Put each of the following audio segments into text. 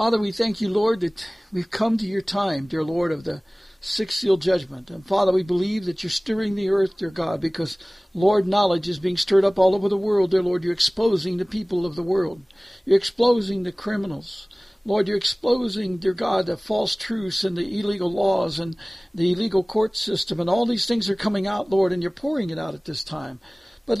Father, we thank you, Lord, that we've come to your time, dear Lord, of the sixth seal judgment. And Father, we believe that you're stirring the earth, dear God, because, Lord, knowledge is being stirred up all over the world, dear Lord. You're exposing the people of the world. You're exposing the criminals. Lord, you're exposing, dear God, the false truths and the illegal laws and the illegal court system, and all these things are coming out, Lord, and you're pouring it out at this time. But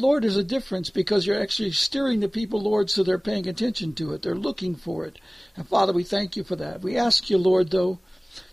Lord, there's a difference because you're actually steering the people, Lord, so they're paying attention to it. They're looking for it. And Father, we thank you for that. We ask you, Lord, though,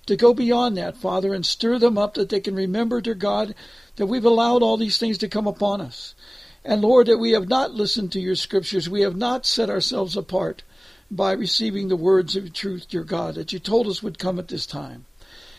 to go beyond that, Father, and stir them up that they can remember, dear God, that we've allowed all these things to come upon us. And Lord, that we have not listened to your scriptures. We have not set ourselves apart by receiving the words of truth, dear God, that you told us would come at this time.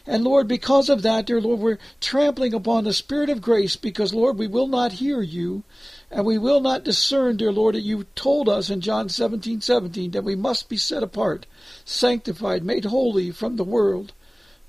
And Lord, because of that, dear Lord, we're trampling upon the Spirit of grace because, Lord, we will not hear you and we will not discern, dear Lord, that you told us in John 17, 17 that we must be set apart, sanctified, made holy from the world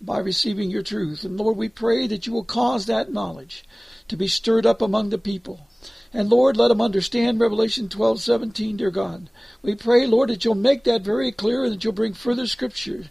by receiving your truth. And Lord, we pray that you will cause that knowledge to be stirred up among the people. And Lord, let them understand Revelation 12, 17, dear God. We pray, Lord, that you'll make that very clear and that you'll bring further scripture,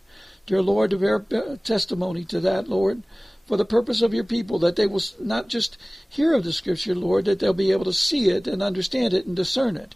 dear Lord, to bear uh, testimony to that, Lord, for the purpose of your people, that they will not just hear of the scripture, Lord, that they'll be able to see it and understand it and discern it.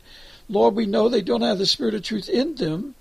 Lord, we know they don't have the spirit of truth in them,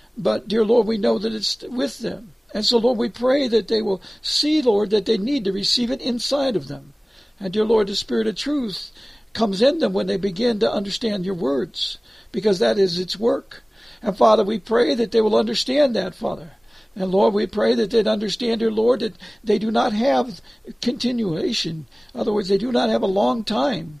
but dear Lord, we know that it's with them. And so, Lord, we pray that they will see, Lord, that they need to receive it inside of them. And dear Lord, the spirit of truth comes in them when they begin to understand your words, because that is its work. And Father, we pray that they will understand that, Father. And Lord, we pray that they'd understand, dear Lord, that they do not have continuation. In other words, they do not have a long time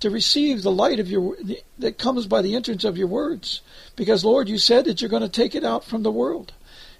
to receive the light of your that comes by the entrance of your words. Because Lord, you said that you're going to take it out from the world.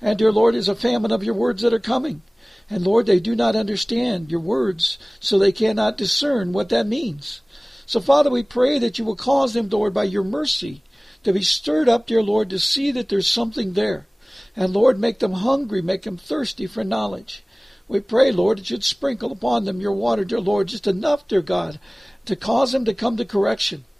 And dear Lord, is a famine of your words that are coming. And Lord, they do not understand your words, so they cannot discern what that means. So, Father, we pray that you will cause them, Lord, by your mercy, to be stirred up, dear Lord, to see that there's something there. And, Lord, make them hungry, make them thirsty for knowledge. We pray, Lord, that you'd sprinkle upon them your water, dear Lord, just enough, dear God, to cause them to come to correction.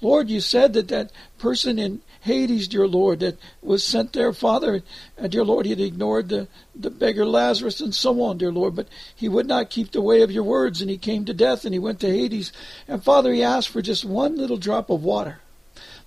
Lord, you said that that person in Hades, dear Lord, that was sent there, Father. And dear Lord, he had ignored the, the beggar Lazarus and so on, dear Lord, but he would not keep the way of your words, and he came to death and he went to Hades. And Father, he asked for just one little drop of water.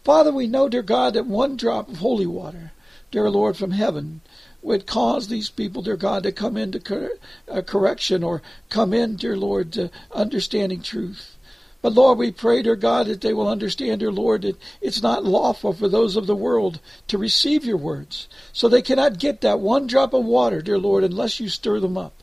Father, we know, dear God, that one drop of holy water, dear Lord, from heaven, would cause these people, dear God, to come into cor- uh, correction or come in, dear Lord, to understanding truth. But Lord, we pray, dear God, that they will understand, dear Lord, that it's not lawful for those of the world to receive your words. So they cannot get that one drop of water, dear Lord, unless you stir them up.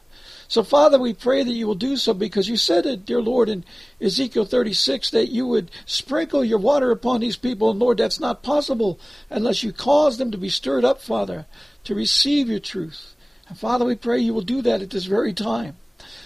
So, Father, we pray that you will do so because you said it, dear Lord, in Ezekiel 36 that you would sprinkle your water upon these people. And, Lord, that's not possible unless you cause them to be stirred up, Father, to receive your truth. And, Father, we pray you will do that at this very time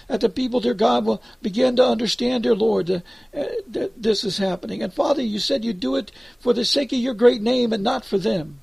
that the people, dear God, will begin to understand, dear Lord, uh, that this is happening. And Father, you said you'd do it for the sake of your great name and not for them.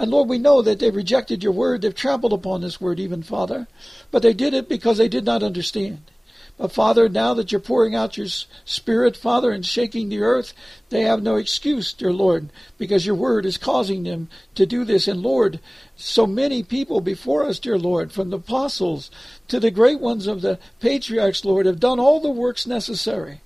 And Lord, we know that they rejected your word. They've trampled upon this word, even, Father. But they did it because they did not understand. But Father, now that you're pouring out your Spirit, Father, and shaking the earth, they have no excuse, dear Lord, because your word is causing them to do this. And Lord, so many people before us, dear Lord, from the apostles to the great ones of the patriarchs, Lord, have done all the works necessary.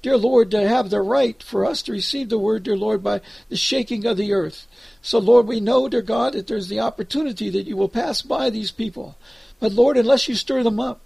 Dear Lord, to have the right for us to receive the word, dear Lord, by the shaking of the earth. So, Lord, we know, dear God, that there's the opportunity that you will pass by these people. But, Lord, unless you stir them up,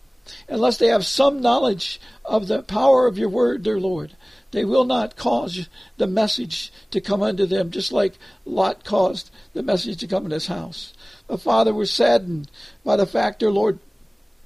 unless they have some knowledge of the power of your word, dear Lord, they will not cause the message to come unto them, just like Lot caused the message to come in his house. But Father, we're saddened by the fact, dear Lord,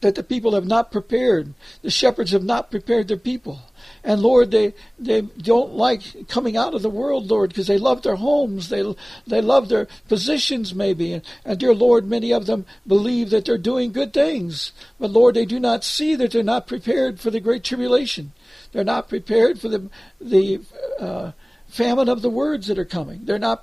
that the people have not prepared. The shepherds have not prepared their people. And Lord, they, they don't like coming out of the world, Lord, because they love their homes. They, they love their positions, maybe. And, and dear Lord, many of them believe that they're doing good things. But Lord, they do not see that they're not prepared for the great tribulation. They're not prepared for the, the, uh, famine of the words that are coming. They're not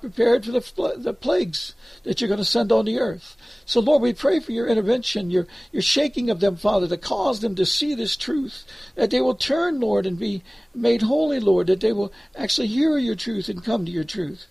prepared for the, the plagues that you're going to send on the earth. So, Lord, we pray for your intervention, your, your shaking of them, Father, to cause them to see this truth, that they will turn, Lord, and be made holy, Lord, that they will actually hear your truth and come to your truth.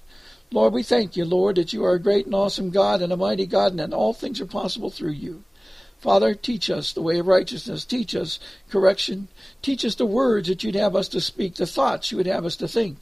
Lord, we thank you, Lord, that you are a great and awesome God and a mighty God, and that all things are possible through you. Father, teach us the way of righteousness. Teach us correction. Teach us the words that you'd have us to speak, the thoughts you would have us to think.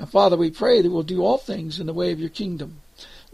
And Father, we pray that we'll do all things in the way of your kingdom.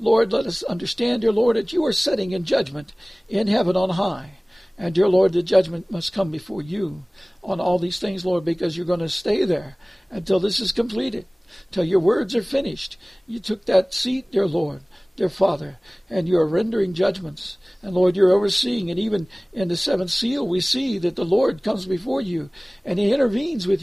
Lord, let us understand, dear Lord, that you are setting in judgment in heaven on high. And dear Lord, the judgment must come before you on all these things, Lord, because you're going to stay there until this is completed, till your words are finished. You took that seat, dear Lord, dear Father, and you are rendering judgments. And Lord, you're overseeing. And even in the seventh seal, we see that the Lord comes before you and he intervenes with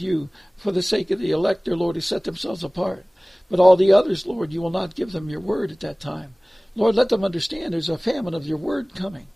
you for the sake of the elect, dear Lord, who set themselves apart. But all the others, Lord, you will not give them your word at that time. Lord, let them understand there's a famine of your word coming.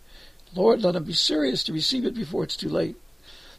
Lord, let them be serious to receive it before it's too late.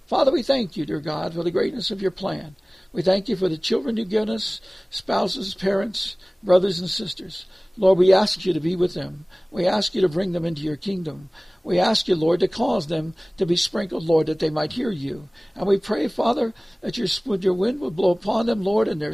Father, we thank you, dear God, for the greatness of your plan. We thank you for the children you've given us, spouses, parents, brothers, and sisters. Lord, we ask you to be with them. We ask you to bring them into your kingdom. We ask you, Lord, to cause them to be sprinkled, Lord, that they might hear you. And we pray, Father, that your, your wind would blow upon them, Lord, and their,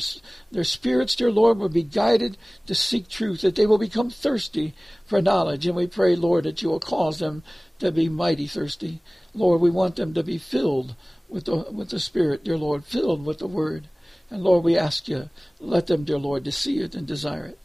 their spirits, dear Lord, would be guided to seek truth, that they will become thirsty for knowledge. And we pray, Lord, that you will cause them to be mighty thirsty. Lord, we want them to be filled with the, with the Spirit, dear Lord, filled with the Word. And Lord, we ask you, let them, dear Lord, to see it and desire it.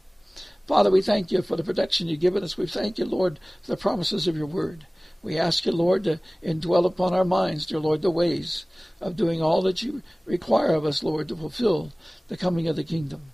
Father, we thank you for the protection you've given us. We thank you, Lord, for the promises of your word. We ask you, Lord, to indwell upon our minds, dear Lord, the ways of doing all that you require of us, Lord, to fulfill the coming of the kingdom.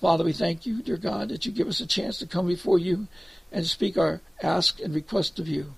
Father, we thank you, dear God, that you give us a chance to come before you and speak our ask and request of you.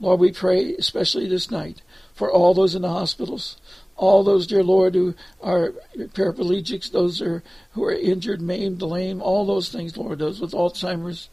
Lord, we pray, especially this night, for all those in the hospitals, all those, dear Lord, who are paraplegics, those are, who are injured, maimed, lame, all those things, Lord, those with Alzheimer's.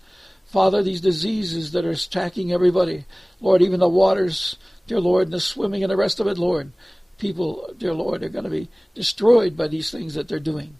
Father, these diseases that are attacking everybody, Lord, even the waters, dear Lord, and the swimming and the rest of it, Lord, people, dear Lord, are going to be destroyed by these things that they're doing.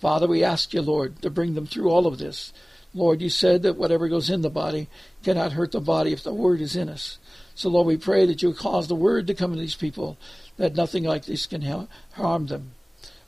Father, we ask you, Lord, to bring them through all of this. Lord, you said that whatever goes in the body cannot hurt the body if the word is in us. So, Lord, we pray that you cause the word to come to these people, that nothing like this can harm them.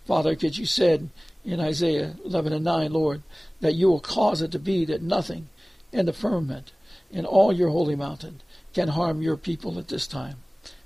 Father, because you said in Isaiah 11 and 9, Lord, that you will cause it to be that nothing in the firmament, in all your holy mountain, can harm your people at this time.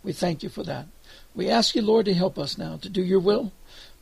We thank you for that. We ask you, Lord, to help us now to do your will,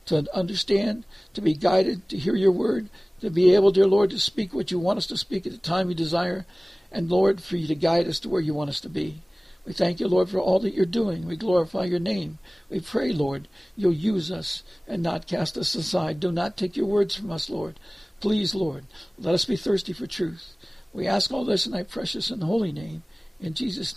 to understand, to be guided, to hear your word, to be able, dear Lord, to speak what you want us to speak at the time you desire, and Lord, for you to guide us to where you want us to be. We thank you, Lord, for all that you're doing. We glorify your name. We pray, Lord, you'll use us and not cast us aside. Do not take your words from us, Lord. Please, Lord, let us be thirsty for truth. We ask all this in thy precious and holy name. In Jesus'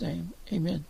name, amen.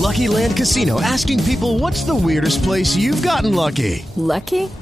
Lucky Land Casino asking people what's the weirdest place you've gotten lucky? Lucky?